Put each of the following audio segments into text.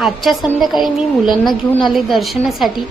आजच्या संध्याकाळी मी मुलांना घेऊन आले दर्शनासाठी.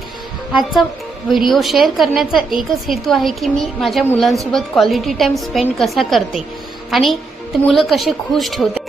आजचा व्हिडिओ शेअर करण्याचा एकच हेतू आहे की मी माझ्या मुलांसोबत क्वालिटी टाइम स्पेंड कसा करते आणि ते मुलं कसे खुश ठेवते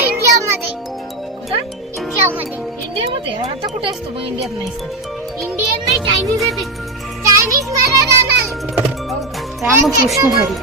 इंडियामध्ये. इंडियामध्ये? आता कुठे असतो मग इंडियात नाही इंडियन नाही चायनीज रामकृष्ण हरी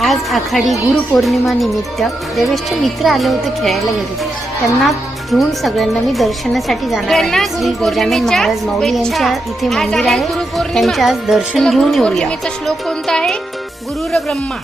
आज आखाडी गुरुपौर्णिमा निमित्त देवेशचे मित्र आले होते खेळायला घरी. त्यांना घेऊन सगळ्यांना मी दर्शनासाठी जाणार आहे. श्री गजानन महाराज माऊली यांच्या इथे मंदिर आहे त्यांचे आज दर्शन घेऊन येऊया. श्लोक कोणता आहे? गुरुर ब्रह्मा.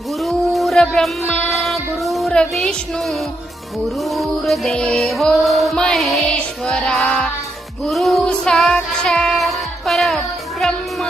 गुरुर ब्रह्मा गुरुर विष्णू गुरुर देहो महेश्वरा. गुरु साक्षात परब्रह्म.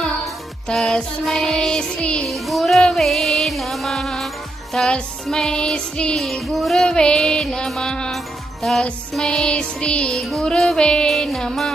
तस्मै श्री गुरवे नमः। तस्मै श्री गुरवे नमः। तस्मै श्री गुरवे नमः।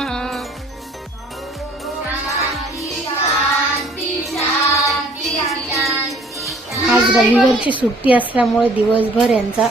आज रविवारची सुट्टी असल्यामुळे दिवसभर यांचा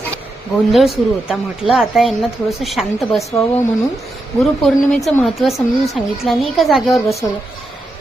गोंधळ सुरू होता. म्हटलं आता यांना थोडंसं शांत बसवावं म्हणून गुरुपौर्णिमेचं महत्त्व समजून सांगितलं आणि एका जागेवर बसवलं.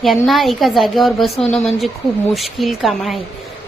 यांना एका जागेवर बसवणं म्हणजे खूप मुश्किल काम आहे.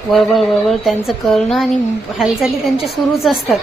वळवळ वळवळ त्यांचं करणं आणि हालचाली त्यांच्या सुरूच असतात.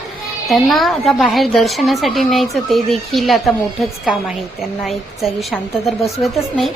त्यांना आता बाहेर दर्शनासाठी न्यायचं ते देखील आता मोठंच काम आहे. त्यांना एक जागी शांत तर बसवतच नाही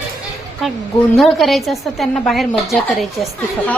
का गोंधळ करायचा असतं त्यांना बाहेर मज्जा करायची असते चला.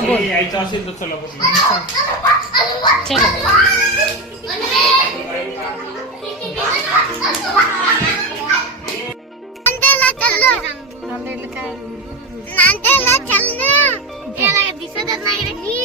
चलो नांदेडला चाललो नांदेडला चाललो त्याला दिसतच नाही रे. मी?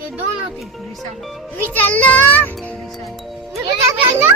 ते दोन होते. मी चाललो? मी कुठे चाललो?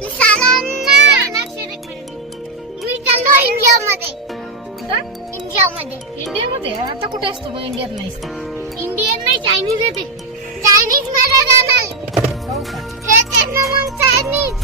मी सालांना मी चाललो इंडियामध्ये. इंडियामध्ये. इंडियामध्ये? आता कुठे असतो मग इंडियात नाही इंडियन नाही चायनीज आहे ते चायनीज मला जाणार. हो हे त्यांना मग चायनीज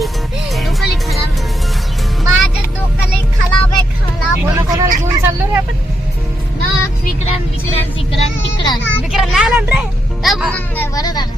डोकले खराब माझं खराब आहे खराब कोणा कोणाला घेऊन चाललो रे आपण ना विक्रांत विक्रांत विक्रांत विक्रांत विक्रांत नाही आला रे मग बरं झालं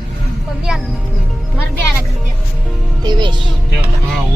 आलं बरं बी आला देवेश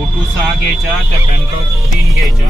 ओटू सहा घ्यायच्या त्या पॅन्टॉप तीन घ्यायच्या.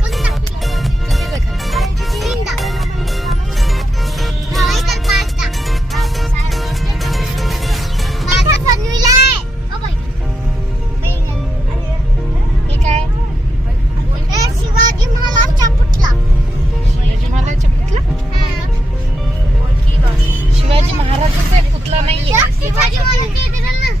शिवाजी पुतला नाहीये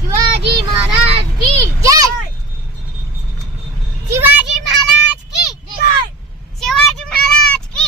शिवाजी महाराज महाराज की जय! शिवाजी महाराज की जय! शिवाजी महाराज की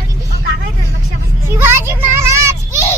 शिवाजी महाराज शिवाजी महाराज की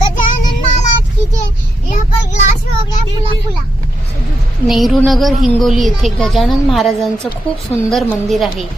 गजानन महाराज की हो नेहरू नगर हिंगोली येथे गजानन महाराजांचं खूप सुंदर मंदिर आहे.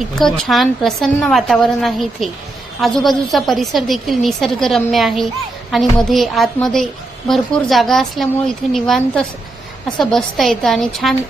इतकं छान प्रसन्न वातावरण आहे इथे. आजूबाजूचा परिसर देखील निसर्गरम्य आहे आणि मध्ये आतमध्ये भरपूर जागा असल्यामुळे इथे निवांत अस- असं बसता येतं आणि छान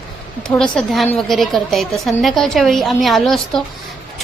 थोडंसं ध्यान वगैरे करता येतं. संध्याकाळच्या वेळी आम्ही आलो असतो.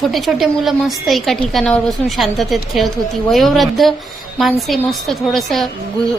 छोटे छोटे मुलं मस्त एका ठिकाणावर बसून शांततेत खेळत होती. वयोवृद्ध माणसे मस्त थोडंसं गु-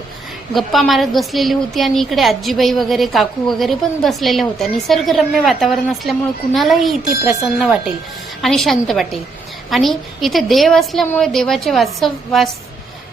गप्पा मारत बसलेली होती आणि इकडे आजीबाई वगैरे काकू वगैरे पण बसलेल्या होत्या. निसर्गरम्य वातावरण असल्यामुळे कुणालाही इथे प्रसन्न वाटेल आणि शांत वाटेल. आणि इथे देव असल्यामुळे देवाचे वास्तव वास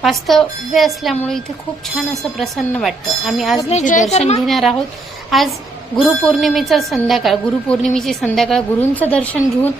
वास्तव्य असल्यामुळे इथे खूप छान असं प्रसन्न वाटतं. आम्ही आज दर्शन घेणार आहोत. आज गुरुपौर्णिमेचा संध्याकाळ गुरुपौर्णिमेची संध्याकाळ गुरूंचं दर्शन घेऊन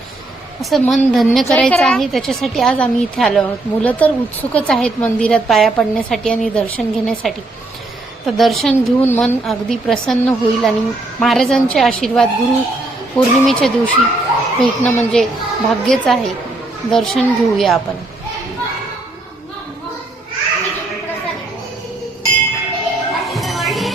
असं मन धन्य करायचं आहे. त्याच्यासाठी आज आम्ही इथे आलो आहोत. मुलं तर उत्सुकच आहेत मंदिरात पाया पडण्यासाठी आणि दर्शन घेण्यासाठी. तर दर्शन घेऊन मन अगदी प्रसन्न होईल आणि महाराजांचे आशीर्वाद गुरु पौर्णिमेच्या दिवशी भेटणं म्हणजे भाग्यच आहे. दर्शन घेऊया आपण.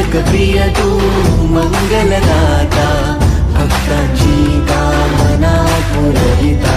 मोदक प्रिय तू मंगलदाता भक्तांची कामना पुरविता.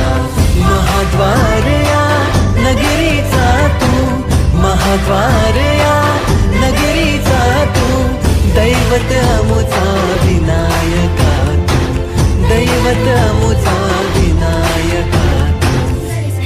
महाद्वारया नगरीचा तू महाद्वारया नगरीचा तू दैवत अमुचा विनायका तू दैवत अमुचा विनायका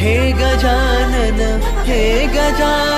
हे गजानन हे गजानन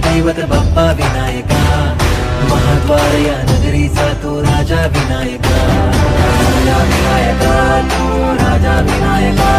दैवत बाप्पा विनायका। या नगरीचा तो राजा विनायका। राजा विनायका, तू राजा विनायका।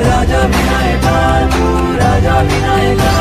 राजा विनायका, तू राजा विनायका।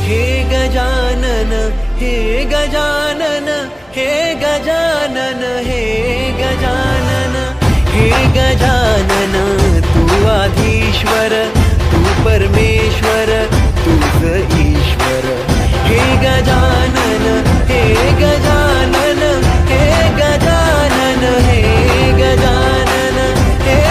हे गजानन हे गजानन हे गजानन हे गजानन हे गजानन।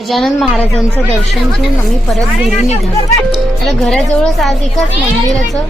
गजानन महाराजांचं दर्शन घेऊन आम्ही परत घरी निघालो. आता घराजवळच आज एकाच मंदिराचं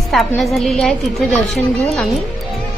स्थापना झालेली आहे. तिथे दर्शन घेऊन आम्ही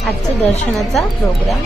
आजचं दर्शनाचा प्रोग्राम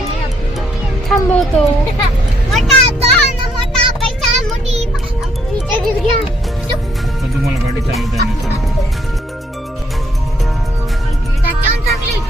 थांबवतो.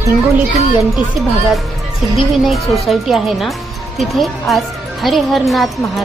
हिंगोलीतील एन टी सी भागात सिद्धिविनायक सोसायटी आहे ना? तिथे आज हरिहरनाथ महा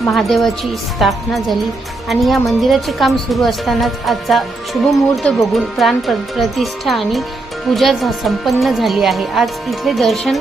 महादेवाची स्थापना झाली आणि या मंदिराचे काम सुरू असतानाच आजचा शुभमुहूर्त बघून प्राण प्र- प्रतिष्ठा आणि पूजा संपन्न झाली आहे. आज इथले दर्शन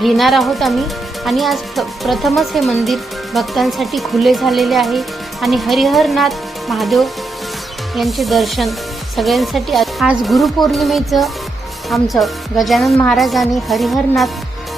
घेणार आहोत आम्ही आणि आज प्रथमच हे मंदिर भक्तांसाठी खुले झालेले आहे आणि हरिहरनाथ महादेव यांचे दर्शन सगळ्यांसाठी आज- आज गुरुपौर्णिमेचं आमचं गजानन महाराज आणि हरिहरनाथ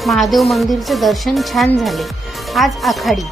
महादेव मंदिरचं दर्शन छान झाले. आज आखाडी.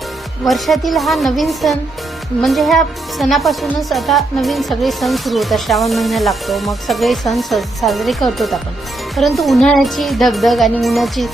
वर्षातील हा नवीन सण म्हणजे ह्या सणापासूनच आता नवीन सगळे सण सुरू होतात. श्रावण महिना लागतो मग सगळे सण स- साजरे करतो आपण. परंतु उन्हाळ्याची धगधग आणि उन्हाची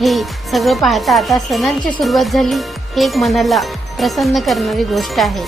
हे सगळं पाहता आता सणांची सुरुवात झाली हे एक मनाला प्रसन्न करणारी गोष्ट आहे.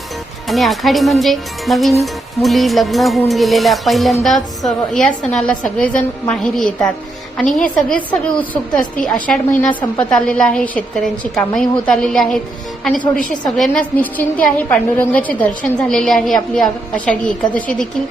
आणि आखाडी म्हणजे नवीन मुली लग्न होऊन गेलेल्या पहिल्यांदाच या सणाला सगळेजण माहेरी येतात. आणि हे सगळेच सगळे उत्सुकता असते आषाढ महिना संपत आलेला आहे शेतकऱ्यांची कामही होत आलेली आहेत. आणि थोडीशी सगळ्यांनाच निश्चिंती आहे पांडुरंगाचे दर्शन झालेले आहे आपली आ- आषाढी एकादशी देखील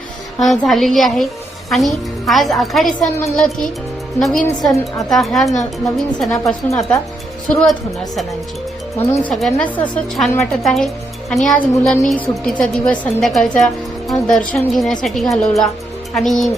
झालेली आहे. आणि आज आखाडी सण म्हणलं की नवीन सण आता ह्या न- नवीन सणापासून आता सुरुवात होणार सणांची. म्हणून सगळ्यांनाच असं छान वाटत आहे. आणि आज मुलांनी सुट्टीचा दिवस संध्याकाळचा दर्शन घेण्यासाठी घालवला आणि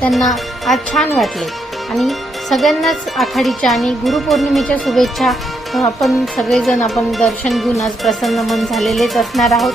त्यांना आज छान वाटले. आणि सगळ्यांनाच आखाडीच्या आणि गुरुपौर्णिमेच्या शुभेच्छा. आपण सगळेजण आपण दर्शन घेऊन आज प्रसन्न मन झालेलेच असणार आहोत.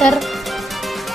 तर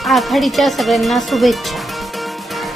आखाडीच्या सगळ्यांना शुभेच्छा.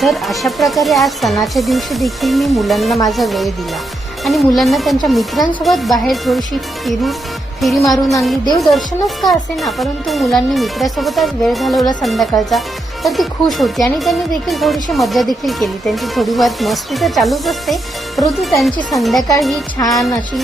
तर अशा प्रकारे आज सणाच्या दिवशी देखील मी मुलांना माझा वेळ दिला. आणि मुलांना त्यांच्या मित्रांसोबत बाहेर थोडीशी फिरून फेरी मारून आणली. देव दर्शनच का असे ना? परंतु मुलांनी मित्रासोबतच वेळ घालवला संध्याकाळचा. तर ती खुश होती आणि त्यांनी देखील थोडीशी मज्जा देखील केली. त्यांची थोडी बहुत मस्ती तर चालूच असते परंतु त्यांची संध्याकाळ ही छान अशी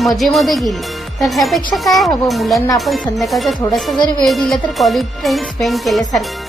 मजेमध्ये गेली. तर ह्यापेक्षा काय हवं मुलांना? आपण संध्याकाळचा थोडासा जरी वेळ दिला तर क्वालिटी टाईम स्पेंड केल्यासारखं